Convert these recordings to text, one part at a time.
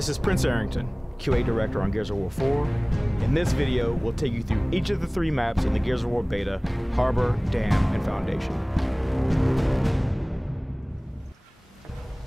This is Prince Arrington, QA Director on Gears of War 4. In this video, we'll take you through each of the three maps in the Gears of War beta, Harbor, Dam, and Foundation.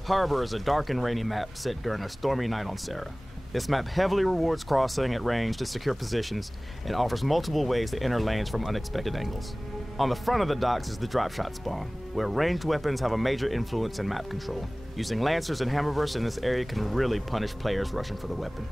Harbor is a dark and rainy map set during a stormy night on Sera. This map heavily rewards crossing at range to secure positions and offers multiple ways to enter lanes from unexpected angles. On the front of the docks is the drop shot spawn, where ranged weapons have a major influence in map control. Using lancers and hammerbursts in this area can really punish players rushing for the weapon.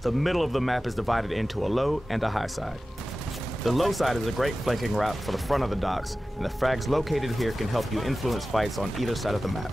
The middle of the map is divided into a low and a high side. The low side is a great flanking route for the front of the docks, and the frags located here can help you influence fights on either side of the map.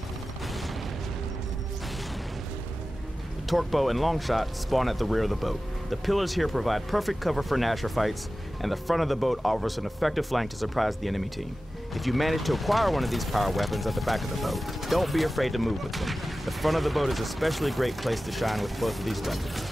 Torque bow and long shot spawn at the rear of the boat. The pillars here provide perfect cover for Gnasher fights, and the front of the boat offers an effective flank to surprise the enemy team. If you manage to acquire one of these power weapons at the back of the boat, don't be afraid to move with them. The front of the boat is especially great place to shine with both of these weapons.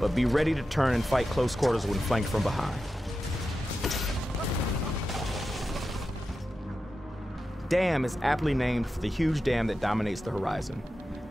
But be ready to turn and fight close quarters when flanked from behind. Dam is aptly named for the huge dam that dominates the horizon.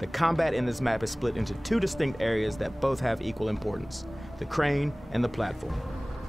The combat in this map is split into two distinct areas that both have equal importance, the crane and the platform.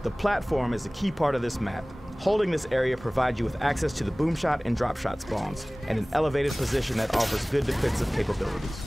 The platform is a key part of this map. Holding this area provides you with access to the boom shot and drop shot spawns, and an elevated position that offers good defensive capabilities.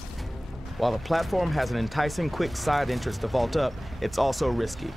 While the platform has an enticing quick side entrance to vault up, it's also risky.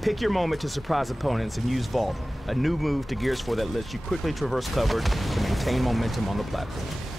Pick your moment to surprise opponents and use Vault, a new move to Gears 4 that lets you quickly traverse cover to maintain momentum on the platform.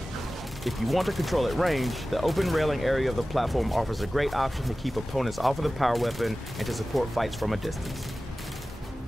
If you want to control at range, the open railing area of the platform offers a great option to keep opponents off of the power weapon and to support fights from a distance.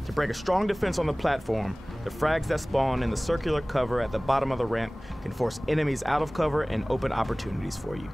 To break a strong defense on the platform, the frags that spawn in the circular cover at the bottom of the ramp can force enemies out of cover and open opportunities for you.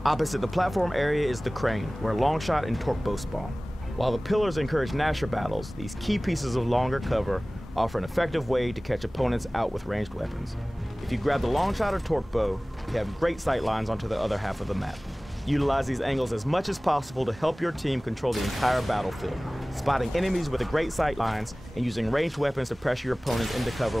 Opposite the platform area is the crane, where Longshot and Torque both spawn. While the pillars encourage Gnasher battles, these key pieces of longer cover offer an effective way to catch opponents out with ranged weapons. If you grab the long shot or torque bow, you have great sight lines onto the other half of the map. Utilize these angles as much as possible to help your team control the entire battlefield, spotting enemies with great sight lines and using ranged weapons to pressure your opponents into cover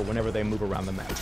whenever they move around the map.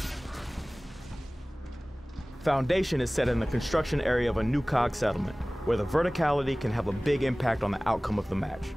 Foundation is set in the construction area of a new cog settlement, where the verticality can have a big impact on the outcome of the match.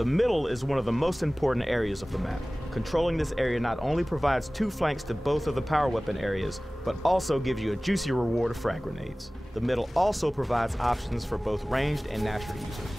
The middle is one of the most important areas of the map. Controlling this area not only provides two flanks to both of the power weapon areas, but also gives you a juicy reward of frag grenades. The middle also provides options for both ranged and Gnasher users.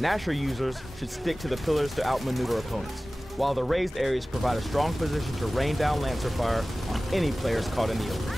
Gnasher users should stick to the pillars to outmaneuver opponents, while the raised areas provide a strong position to rain down Lancer fire on any players caught in the open.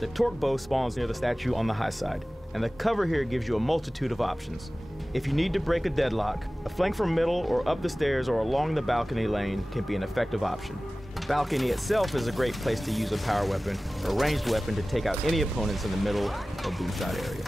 The torque bow spawns near the statue on the high side, and the cover here gives you a multitude of options. If you need to break a deadlock, a flank from middle or up the stairs or along the balcony lane can be an effective option. The balcony itself is a great place to use a power weapon or ranged weapon to take out any opponents in the middle or boom shot area.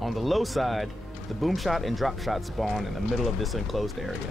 On the low side, the boom shot and drop shot spawn in the middle of this enclosed area.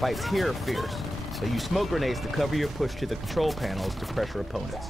Fights here are fierce, so use smoke grenades to cover your push to the control panels to pressure opponents.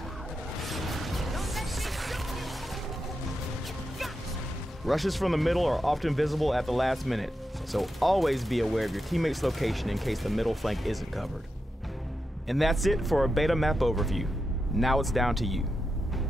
Rushes from the middle are often visible at the last minute, so always be aware of your teammate's location in case the middle flank isn't covered. And that's it for a beta map overview. Now it's down to you.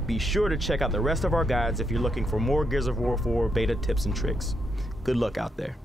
Be sure to check out the rest of our guides if you're looking for more Gears of War 4 beta tips and tricks. Good luck out there.